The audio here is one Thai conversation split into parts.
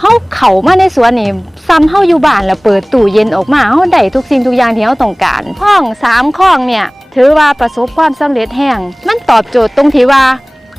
เฮาเข้ามาในสวนนี่ซ้ำเฮาอยู่บ้านแล้วเปิดตู้เย็นออกมาเฮาได้ทุกสิ่งทุกอย่างที่เฮาต้องการข้องสามข้องเนี่ย ถือว่าประสบความสำเร็จแห่ง มันตอบโจทย์ตรงที่ว่า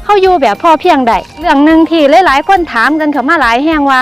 เฮาอยู่แบบพอเพียงได้เรื่องหนึ่งที่หลายๆคนถามกันเข้ามาหลายแห่งว่า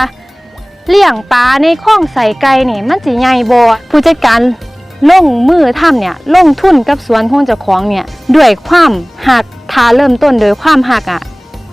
เลี้ยงปลาในข้องใส่ไก่นี่มันสิใหญ่บ่ผู้จัดการลงมือทำเนี่ยลงทุนกับสวนของเจ้าของเนี่ยด้วยความหักทาเริ่มต้นโดยความหักอะ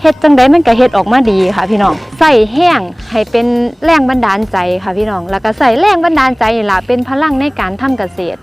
เฮ็ดจังไดมันก็เฮ็ดออกมาดีค่ะ พี่น้องใส่แห้งให้เป็นแรงบันดาลใจค่ะพี่น้อง แล้วก็ใส่แรงบันดาลใจนี่ล่ะเป็นพลังในการทำเกษตร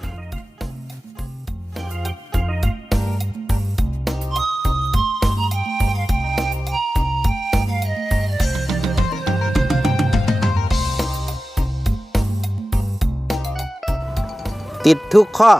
ติดทุกข้อ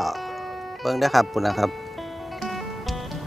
เบิ่งนะครับปุ่นนะครับ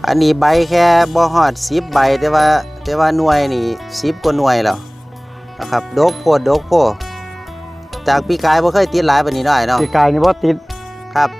อันนี้ใบแค่บ่ฮอดสิบใบแต่ว่าแต่ว่าหน่วยนี่สิบกว่าหน่วยแล้วนะครับดกโพดดกโพดจากปีกายบ่เคยติดหลายปานนี้ได้เนาะปีกายนี่บ่ติดครับ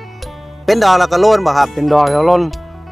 เป็นดอกแล้วก็โล่นบ่ครับ เป็นดอกแล้วล้น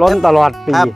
ล้นตลอดปีครับ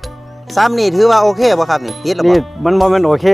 ซ้ำนี่ถือว่าโอเคบ่ครับนี่ติดแล้วบ่นี่มันบ่แม่นโอเค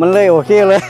มันเลยโอเคเลย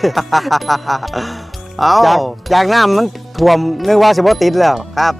เอ้าจากจากน้ำมันท่วมนึกว่าสิบ่ติดแล้วครับ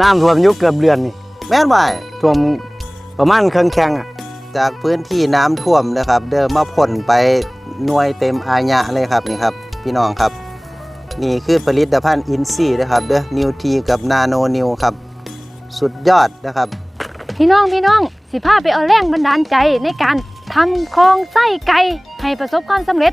น้ำท่วมอยู่เกือบเดือนนี่แม่นบ่ายท่วม ประมาณเครื่องแข้งอะจากพื้นที่น้ำท่วมนะครับ เดิมมาพ่นไปหน่วยเต็มอาญะเลยครับนี่ครับ พี่น้องครับ นี่คือผลิตภัณฑ์อินซีนะครับเด้อนิวทีกับนาโนนิวครับ สุดยอดนะครับ พี่น้องพี่น้องสิพาไปเอาแรงบันดาลใจในการทำคลองไส้ไก่ให้ประสบความสำเร็จ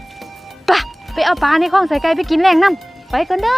ไปะไปเอาปลาในคลองใส่ไก่ไปกินแรงน้ำไปกันเด้อ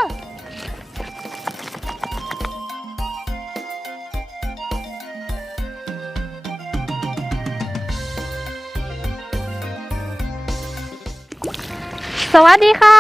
สวัสดีค่ะ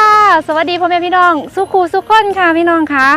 สวัสดีพ่อแม่พี่น้อง สุขูสุขคนค่ะพี่น้องค่ะ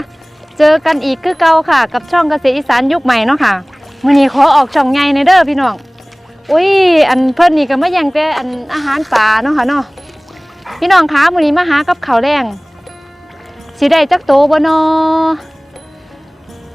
เจอกันอีกคือเก่าค่ะ กับช่องเกษตรอีสานยุคใหม่เนาะค่ะมื่อนี้ขอออกช่องใหญ่ในเด้อพี่น้องอุ้ยอันเพิ่นนี่ก็มายังแต่อันอาหารป่าเนาะค่ะเนาะพี่น้องคะมื่อนี้มาหากับข้าวแรงสิได้จักโตบ่นอ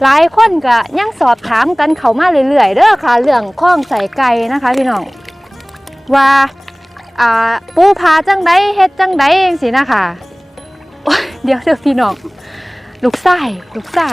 หลายคนก็ยังสอบถามกันเข้ามาเรื่อยๆเด้อค่ะเรื่องข้องใส่ไก่นะคะ พี่น้องว่า อ่าปูผาจังไดเฮ็ดจังไดจังซี่นะคะโอ๊ยเดี๋ยวเดี๋ยวพี่น้องลูกไส้ลูกไส้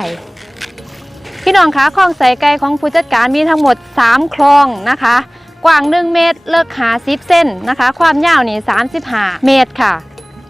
พี่น้องคะคลองใส่ไก่ของผู้จัดการมีทั้งหมด 3 คลองนะคะ กว้าง 1 เมตร เลิกหา10เส้นนะคะ ความยาวนี่35 เมตรค่ะ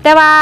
แต่ว่า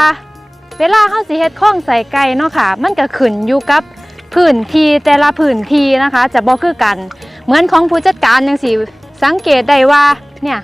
เวลาเฮาสิเฮ็ดคลองใส่ไก่เนาะค่ะ มันก็ขึ้นอยู่กับพื้นที่แต่ละพื้นที่นะคะ จะบ่คือกัน เหมือนของผู้จัดการจังซี่สังเกตได้ว่าเนี่ย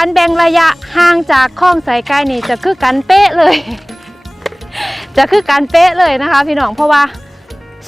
การแบ่งระยะห่างจากคลองใส่ไก่นี่จะคือกันเป๊ะเลย จะคือการเป๊ะเลยนะคะ พี่น้องเพราะว่า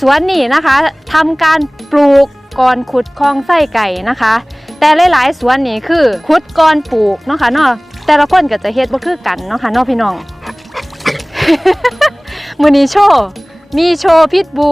สวนนี่นะคะทำการปลูกก่อนขุดคลองไส้ไก่นะคะ แต่หลายๆสวนนี่คือขุดก่อนปลูกเนาะค่ะเนาะแต่ละคนก็จะเฮ็ดบ่คือกันเนาะค่ะเนาะพี่น้องมือนี้โชว์มีโชว์พิษบู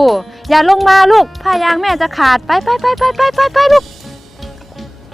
อย่าลงมาลูกผ้ายางแม่จะขาดไปไปไปไปไปไปไปลูก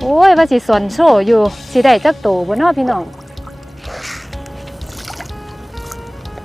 โอ้ยว่าสิสอนโชว์อยู่สิได้จักโตบ่เนาะพี่น้อง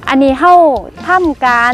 อันนี้เฮาทำการ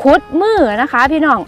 ขุดมือนะคะ พี่น้อง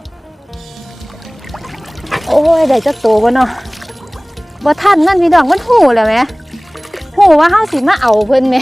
โอ้ยได้จักโตบ่เนาะบ่ทันนั่นพี่น้องมันหูแล้วไหมหูว่าเฮาสิมาเอาเพิ่นไหม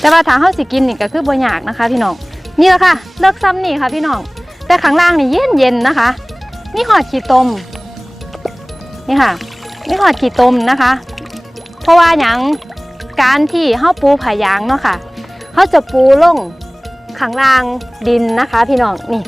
แต่ว่าถ้าเฮาสิกินนี่ก็คือบ่ยากนะคะ พี่น้องนี่แหละค่ะเลิกซ้ำนี่ค่ะ พี่น้องแต่ข้างล่างนี่เย็นเย็นๆนะคะนี่หอดขี้ตม นี่ค่ะนี่หอดขี้ตมนะคะ เพราะว่าหยังการที่เฮาปูผายางเนาะค่ะเขาจะปูลงข้างล่างดินนะคะ พี่น้องนี่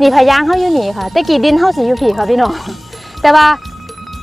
นี่พายางเขาอยู่นี่ค่ะแต่กี่ดินเขาสีอยู่ผีค่ะพี่น้องแต่ว่า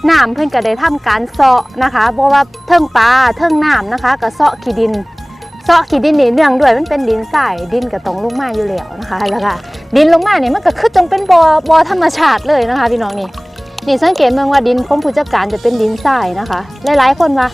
น้ำเพิ่อนก็ได้ทำการเซาะนะคะเพราะว่าเทิงปลาเทิงน้ำนะคะก็เซาะขี้ดินเซาะขี้ดินนี่เนื่องด้วยมันเป็นดินทรายดินก็ต้องลงมาอยู่แล้วนะคะแล้วก็ดินลงมาเนี่ยมันก็คือจงเป็นบ่อบ่อธรรมชาติเลยนะคะ พี่น้องนี่ นี่สังเกตเมืองว่าดินของผู้จัดการจะเป็นดินทรายนะคะ หลายๆ คนว่า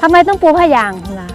ทำไมต้องปูพายางนะ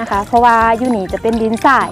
นะคะ เพราะว่าอยู่นี่จะเป็นดินทราย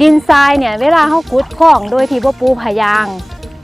ดินทรายเนี่ยเวลาเขากุดคล้องโดยที่บ่ปูผายาง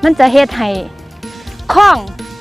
มันจะเฮ็ดให้คล้อง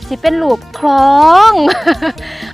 สิเป็นรูปคล้อง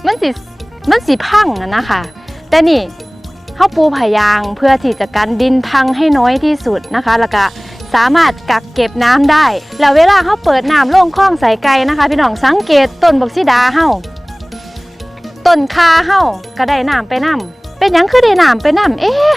มันสิมันสิพังอะนะคะ แต่นี่เขาปูผายางเพื่อที่จะกันดินพังให้น้อยที่สุดนะคะแล้วก็ สามารถกักเก็บน้ำได้ แล้วเวลาเขาเปิดน้ำลงคลองใส่ไก่นะคะ พี่น้องสังเกตต้นบักซิดาเฮาต้นคาเฮาก็ได้น้ำไปน้ำไปเป็นหยังคือได้น้ำไปน้ำเอ๊ะ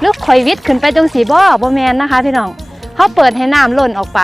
หรือข่อยวิทย์ขึ้นไปจังสีบ่บ่แมนนะคะ พี่น้องเขาเปิดให้น้ำล้นออกไป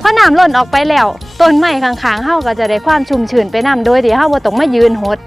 พอน้ำล้นออกไปแล้วต้นไม้ข้างๆเฮาก็จะได้ความชุ่มชื้นไปน้ำโดยที่เฮาบ่ต้องมายืนหด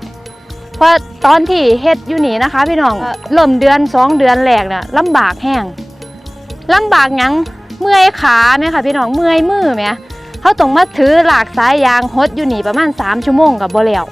เพราะตอนที่เฮ็ดอยู่นี่นะคะ พี่น้องเริ่มเดือนสองเดือนแรกน่ะลำบากแห้ง ลำบากยังเมื่อยขาไหมคะพี่น้องเมื่อยมือไหมเขาต้องมาถือหลากสายยางหดอยู่นี่ประมาณ 3 ชั่วโมงกับบ่แล้ว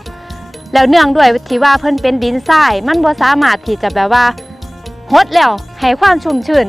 แล้วเนื่องด้วยที่ว่าเพิ่นเป็นดินทรายมันบ่สามารถที่จะแบบว่าหดแล้วให้ความชุ่มชื้น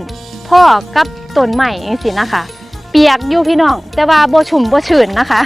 พ่อกับต้นไม้จังซี่นะคะ เปียกอยู่พี่น้อง แต่ว่าบ่ชุ่มบ่ชื้นนะคะ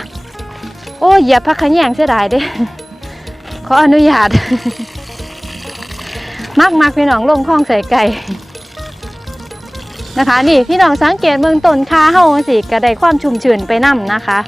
โอ้เหยียบพักขยงเสียดายเด้ขออนุญาตมากมากๆพี่น้องลงคลองใส่ไก่ นะคะ นี่พี่น้องสังเกตเบื้องต้นคาเฮาสิก็ได้ความชุ่มชื้นไปนํนะคะ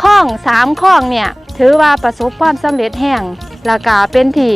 คลองสามคลองเนี่ยถือว่าประสบความสำเร็จแห่งแล้วก็เป็นที่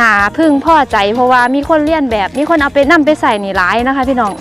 น่าพึ่งพอใจ เพราะว่ามีคนเลียนแบบ มีคนเอาไปนํไปใส่นี่หลายนะคะ พี่น้อง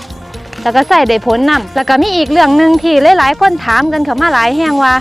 แล้วก็ใส่ได้ผลนํแล้วก็มีอีกเรื่องหนึ่งที่หลายๆคนถามกันเข้ามาหลายแห่งว่า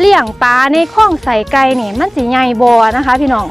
เลี้ยงปลาในคลองใส่ไก่นี่ มันสิใหญ่บ่นะคะ พี่น้อง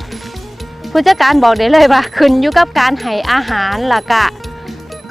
ผู้จัดการบอกได้เลยว่าขึ้นอยู่กับการให้อาหารและกะ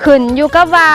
ขึ้นอยู่กับว่า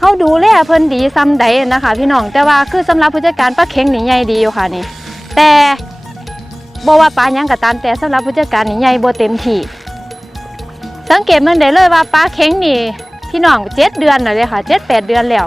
เฮาดูแลเพิ่นดีซ้ำใดนะคะ พี่น้องแต่ว่าคือสำหรับผู้จัดการปลาเข็งนี่ใหญ่ดีอยู่ค่ะนี่ แต่บ่ว่าปลาหยังก็ตามแต่สำหรับผู้จัดการนี่ใหญ่บ่เต็มที่สังเกตมันได้เลยว่าปลาเข็งนี่พี่น้องเจ็ดเดือนเลยค่ะเจ็ดแปดเดือนแล้ว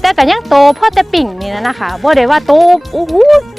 แต่ก็ยังโตพอแต่ปิ่งนี่นะนะคะบ่ได้ว่าโตโอ้โห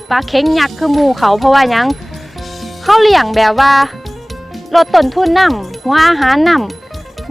ปลาเข็งยักษ์คือมูเขาเพราะว่ายังเขาเลี้ยงแบบว่าลดต้นทุนนํหัวอาหารนํ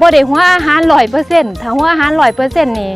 บ่ได้หัวอาหารร้อยเปอร์เซ็นต์ถ้าหัวอาหารร้อยเปอร์เซ็นต์นี่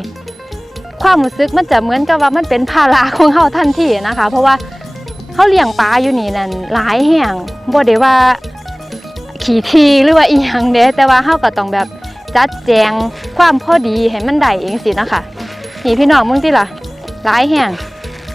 ความรู้สึกมันจะเหมือนกับว่ามันเป็นภาระของเขาทันทีนะคะ เพราะว่าเขาเลี้ยงปลาอยู่นี่นั่นหลายแห่งบ่ได้ว่าขี่ทีหรือว่าอีหยังเด้แต่ว่าเขาก็ต้องแบบจัดแจงความพอดีให้มันได้เองสินะคะนี่พี่น้องมึงที่ล่ะหลายแห้ง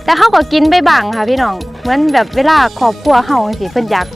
แต่เขาก็กินไปบ้างค่ะพี่น้องเหมือนแบบเวลาครอบครัวเฮาจังซี่เพิ่นอยาก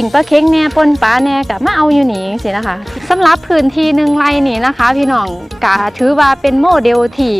ปิ่งปลาเค็งแน่ปนปลาแน่ก็มาเอาอยู่นี่จังซี่นะคะสำหรับพื้นที่หนึ่งไร่นี่นะคะ พี่น้องก็ถือว่าเป็นโมเดลที่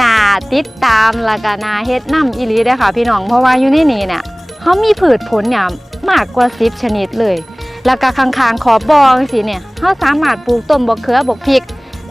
นาติดตามแล้วก็นาเฮ็ดนํอีหลีเด้ค่ะ พี่น้องเพราะว่าอยู่ในนี่เนี่ยเฮามีพืชผลเนี่ยมากกว่า10ชนิดเลย แล้วก็ข้างๆขอบบองซี่เนี่ยเฮาสามารถปลูกต้นบกเขือบกพริก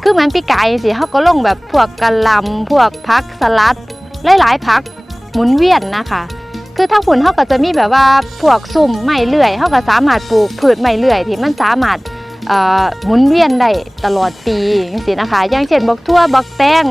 คือเหมือนปีกไก่สิเขาก็ลงแบบพวกกะหล่ำพวกพักสลัด หลายๆพักหมุนเวียนนะคะ คือถ้าฝุ่นเขาก็จะมีแบบว่าพวกสุ่มไม้เลื่อยเขาก็สามารถปลูกพืชไม้เลื่อยที่มันสามารถหมุนเวียนได้ตลอดปีจังซี่นะคะ อย่างเช่นบักทั่วบักแตง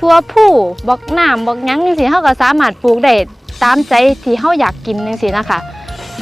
ทั่วผู้บักน้ำบักยังจังซี่เขาก็สามารถปลูกได้ตามใจที่เขาอยากกินจังซี่นะคะ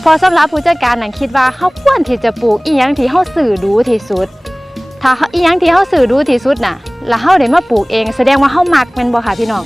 พอสำหรับผู้จัดการนั้นคิดว่าเขาควรที่จะปลูกอีหยังที่เขาสื่อดูที่สุด ถ้าอีหยังที่เขาสื่อดูที่สุดน่ะแล้วเขาได้มาปลูกเอง แสดงว่าเขามักแม่นบ่ค่ะพี่น้อง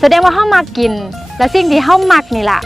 แสดงว่าเขามักกิน และสิ่งที่เขามักนี่แหละ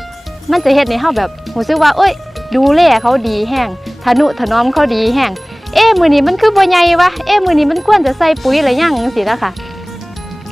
มันจะเฮ็ดให้เขาแบบรู้สึกว่าเอ้ย ดูแลเขาดีแห้งทนุถนอมเขาดีแห้งเอ๊ะมื้อนี้มันคือบ่ใหญ่วะเอ๊ะมื้อนี้มันควรจะใส่ปุ๋ยอะไรยังจังซี่ะคะ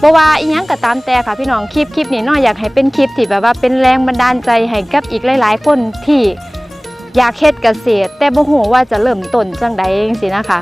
บ่ว่าอีหยังก็ตามแต่ค่ะพี่น้องคลิปคลิปนี้เนาะอยากให้เป็นคลิปที่แบบว่าเป็นแรงบันดาลใจให้กับอีกหลาย ๆ คนที่อยากเฮ็ดเกษตร แต่บ่ฮู้ว่าจะเริ่มต้นจังใดจังซี่นะคะ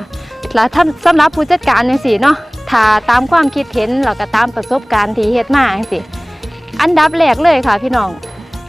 แล้วถ้าสำหรับผู้จัดการจังซี่เนาะถ้าตามความคิดเห็นแล้วก็ตามประสบการณ์ที่เฮ็ดมาจังซี่อันดับแรกเลยค่ะพี่น้อง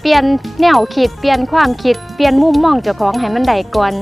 เปลี่ยนแนวคิดเปลี่ยนความคิดเปลี่ยนมุมมองเจ้าของให้มันได้ก่อน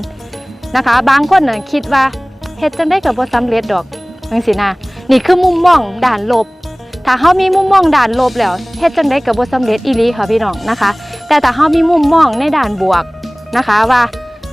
นะคะ บางคนน่ะคิดว่าเฮ็ดจังได้ก็บ่สำเร็จดอกจังซี่นะนี่คือมุมมองด้านลบ ถ้าเฮามีมุมมองด้านลบแล้วเฮ็ดจังได้ก็บ่สำเร็จอีหลีค่ะพี่น้องนะคะ แต่ถ้าเฮามีมุมมองในด้านบวกนะคะว่า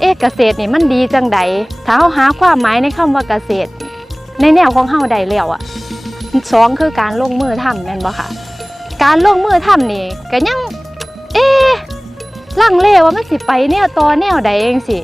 เอ๊ะเกษตรนี่มันดีจังใดถ้าเฮาหาความหมายในคำว่าเกษตร ในแนวของเฮาได้แล้วอะสองคือการลงมือทำแม่นบ่ค่ะ การลงมือทำนี่ก็ยัง ลังเลว่ามันสิไปแนวต่อแนวใดเองสิ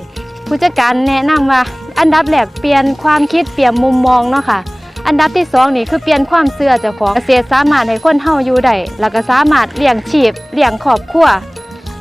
ผู้จัดการแนะนำว่า อันดับแรกเปลี่ยนความคิดเปลี่ยนมุมมองเนาะค่ะ อันดับที่สองนี่คือเปลี่ยนความเชื่อเจ้าของเกษตรสามารถให้คนเฮาอยู่ได้แล้วก็สามารถเลี้ยงชีพเลี้ยงครอบครัว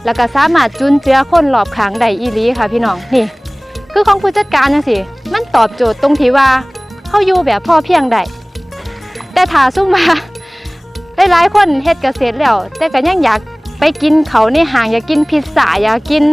แล้วก็สามารถจุนเจือคนรอบข้างได้อีหลีค่ะพี่น้องนี่ คือของผู้จัดการจังสิมันตอบโจทย์ตรงที่ว่าเขาอยู่แบบพ่อเพียงได้แต่ถ้าซุ่มมาหลายๆคนเฮ็ดเกษตรแล้ว แต่ก็ยังอยาก ไปกินเขาในห้างอยากกินพิซซ่าอยากกิน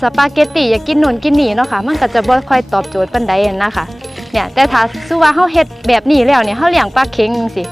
สปาเกตตีอยากกินนูนกินนี่เนาะค่ะมันก็จะบ่ค่อยตอบโจทย์ปานใดนะคะเนี่ยแต่ถ้าสู้ว่าเฮาเฮ็ดแบบนี้แล้วเนี่ยเฮาเลี้ยงปลาเค็งจังซี่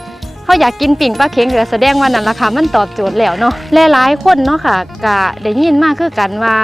เขาอยากกินปิ่งปลาเค็งก็แสดงว่านั่นราคามันตอบโจทย์แล้วเนาะหลายๆคนเนาะค่ะก็ได้ยินมากคือกันว่า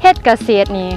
เฮ็ดเกษตรนี่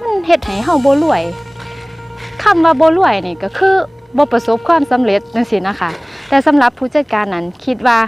มันเฮ็ดให้เฮาบ่รวยคำว่าบ่รวยนี่ก็คือบ่ประสบความสำเร็จจังซี่นะคะ แต่สำหรับผู้จัดการนั้นคิดว่า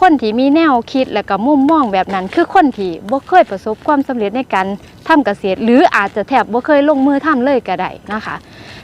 คนที่มีแนวคิดและก็มุมมองแบบนั้น คือคนที่บ่เคยประสบความสำเร็จในการทำเกษตร หรืออาจจะแทบบ่เคยลงมือทำเลยก็ได้นะคะ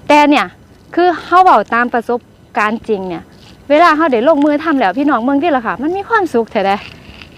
แต่เนี่ยคือเฮาเว้าตามประสบการณ์จริงเนี่ยเวลาเฮาได้ลงมือทำแล้วพี่น้องเมืองที่ละค่ะ มันมีความสุขแท้เด้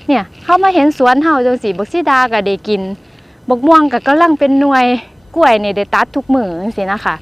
เนี่ยเฮามาเห็นสวนเฮาจังซี่บักซีดาก็ได้กินบกม่วงก็กำลังเป็นหน่วยกล้วยนี่ได้ตัดทุกมือจังซี่นะคะ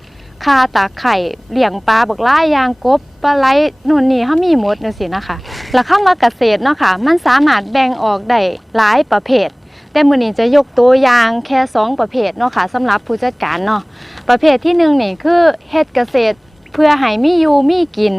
คาตาไข่เลี้ยงปลาบักหลายางกบปลาไหลนู่นนี่เฮามีหมดจังซี่นะคะแล้วคำว่าเกษตรเนาะค่ะมันสามารถแบ่งออกได้หลายประเภท แต่มือนี้จะยกตัวอย่างแค่สองประเภทเนาะค่ะสำหรับผู้จัดการเนาะประเภทที่หนึ่งนี่คือเฮ็ดเกษตรเพื่อให้มีอยู่มีกิน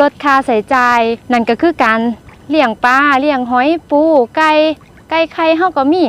ลดค่าใช้จ่ายนั่นก็คือการเลี้ยงปลาเลี้ยงหอยปูไก่ไก่ไข่เฮาก็มี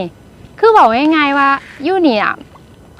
คือบอกง่ายๆว่าอยู่นี่อะ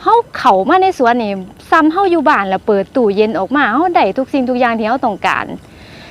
เฮาเข้ามาในสวนนี่ซ้ำเฮาอยู่บ้านแล้วเปิดตู้เย็นออกมาเฮาได้ทุกสิ่งทุกอย่างที่เฮาต้องการ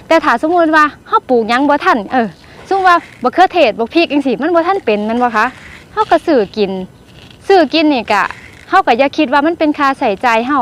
แต่ถ้าสมมติว่าเฮาปลูกหยังบ่ทันเออสมมติว่าบักเขือเทศบักพริกจังซี่มันบ่ทันเป็นมันบ่คะเฮาก็ซื้อกินซื้อกินนี่ก็เฮาก็อย่าคิดว่ามันเป็นค่าใช้จ่ายเฮา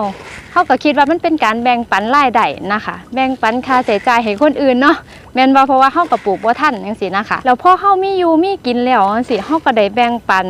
เขาก็คิดว่ามันเป็นการแบ่งปันรายได้นะคะ แบ่งปันค่าใช้จ่ายให้คนอื่นเนาะแม่นบ่เพราะว่าเฮาก็ปลูกบ่ทันจังซี่นะคะแล้วพอเฮามีอยู่มีกินแล้วจังซี่เฮาก็ได้แบ่งปัน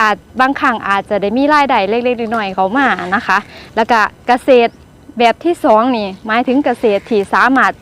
อาจบางครั้งอาจจะได้มีรายได้เล็กๆน้อยๆเขามานะคะ แล้วก็เกษตรแบบที่สองนี่หมายถึงเกษตรที่สามารถ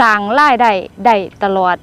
สร้างรายได้ได้ตลอด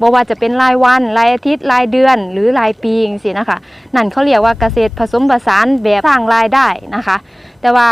บ่ว่าจะเป็นรายวันรายอาทิตย์รายเดือน หรือรายปีจังซี่นะคะ นั่นเขาเรียกว่าเกษตรผสมผสานแบบสร้างรายได้นะคะ แต่ว่า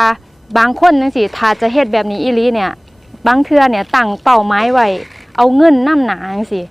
บางคนจังซี่ถ้าจะเฮ็ดแบบนี้อีลีเนี่ยบางเทื่อเนี่ยตั้งเป้าหมายไว้เอาเงินน้ำหนาจังซี่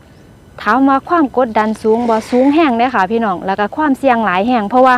ถามว่าความกดดันสูงบ่สูงแห้งเด้อค่ะพี่น้องแล้วก็ความเสี่ยงหลายแห้งเพราะว่า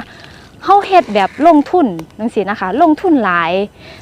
เฮาเฮ็ดแบบลงทุนจังซี่นะคะ ลงทุนหลาย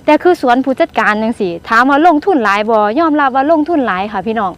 แต่คือสวนผู้จัดการจังซี่ถามว่าลงทุนหลายบ่ยอมรับว่าลงทุนหลายค่ะ พี่น้อง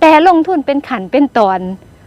แต่ลงทุนเป็นขันเป็นตอน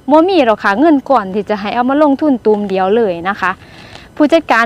บ่มีหรอกค่ะเงินก่อนที่จะให้เอามาลงทุนตูมเดียวเลยนะคะ ผู้จัดการ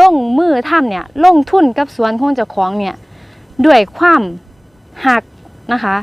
ลงมือทำเนี่ยลงทุนกับสวนของเจ้าของเนี่ยด้วยความหักนะคะ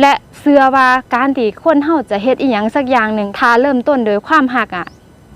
และเชื่อว่าการที่คนเฮาจะเฮ็ดอีหยังสักอย่างหนึ่งถ้าเริ่มต้นโดยความหักอะ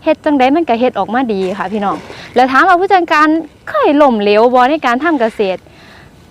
เฮ็ดจังไดมันก็เฮ็ดออกมาดีค่ะ พี่น้องแล้วถามว่าผู้จัดการเคยล้มเหลวบ่ในการทำเกษตร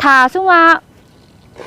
ถ้าสมมุติว่า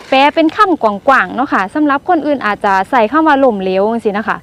แปลเป็นคำกว้างๆเนาะค่ะสำหรับคนอื่นอาจจะใส่คำว่าล้มเหลวจังซี่นะคะ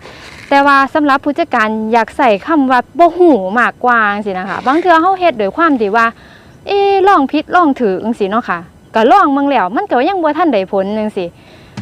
แต่ว่าสำหรับผู้จัดการอยากใส่คำว่าบ่หูมากกว่าจังซี่นะคะบางเทื่อเฮาเฮ็ดด้วยความที่ว่า เอ๊ลองผิดลองถูกจังซี่เนาะค่ะก็ลองเบิ่งแล้วมันก็ยังบ่ทันได้ผลจังซี่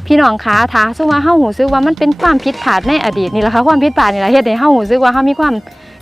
พี่น้องคะถ้าสมมุติว่าเฮาหูซึกว่ามันเป็นความผิดพลาดในอดีตนี่แหละค่ะความผิดพลาดนี่แหละเฮ็ดให้เฮาหูซึกว่าเฮามีความ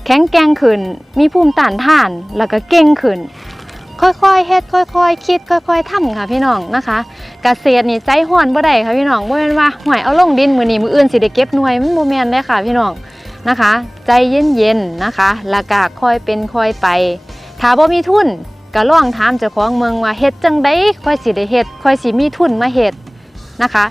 แข็งแกร่งขึ้น มีภูมิต้านทาน แล้วก็เก่งขึ้น ค่อยๆเฮ็ดค่อยๆ คิด ค่อย ๆทำค่ะพี่น้องนะคะเกษตรนี่ใจฮ้อนบ่ได้ค่ะพี่น้องบ่แม่นว่าหวยเอาลงดินมื้อนี้มื้ออื่นสิได้เก็บหน่วยมันบ่แม่นเด้ค่ะ พี่น้องนะคะ ใจเย็นๆนะคะแล้วก็ค่อยเป็นค่อยไปถ้าบ่มีทุนก็ลองถามเจ้าของเมืองว่าเฮ็ดจังไดค่อยสิได้เฮ็ดค่อยสิมีทุนมาเฮ็ด นะคะ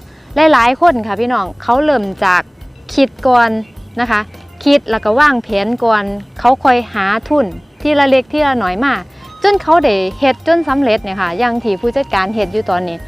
หลายๆคนค่ะพี่น้องเขาเริ่มจากคิดก่อนนะคะ คิดแล้วก็วางแผนก่อนเขาคอยหาทุนทีละเล็กทีละหน่อยมาจนเขาได้เฮ็ดจนสำเร็จเนี่ยค่ะอย่างที่ผู้จัดการเฮ็ดอยู่ตอนนี้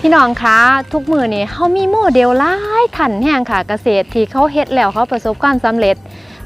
พี่น้องคะทุกมือนี่เขามีโมเดลหลายขันแห่งค่ะเกษตรที่เขาเฮ็ดแล้วเขาประสบความสำเร็จ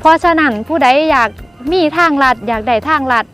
เพราะฉะนั้นผู้ใดอยากมีทางลัดอยากได้ทางลัด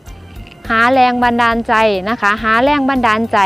หาแรงบันดาลใจนะคะ หาแรงบันดาลใจ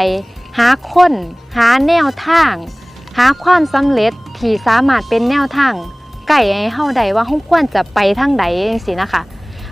หาคน หาแนวทาง หาความสำเร็จที่สามารถเป็นแนวทางไก่ให้เฮาได้ว่าเฮาควรจะไปทางใดจังซี่นะคะ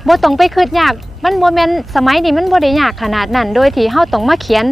บ่ต้องไปคิดยากมันบ่แม่นสมัยนี้มันบ่ได้ยากขนาดนั้น โดยที่เฮาต้องมาเขียน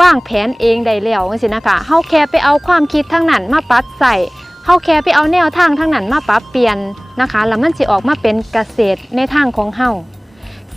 วางแผนเองได้แล้วจังซี่นะคะเฮาแค่ไปเอาความคิดทั้งนั้นมาปรับใส่เฮาแค่ไปเอาแนวทางทั้งนั้นมาปรับเปลี่ยนนะคะ แล้วมันสิออกมาเป็นเกษตรในทางของเฮา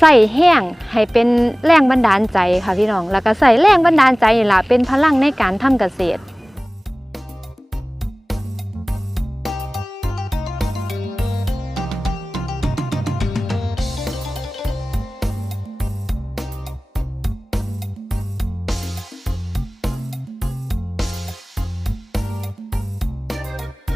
ใส่แห้งให้เป็นแรงบันดาลใจค่ะพี่น้อง แล้วก็ใส่แรงบันดาลใจนี่ล่ะเป็นพลังในการทำเกษตร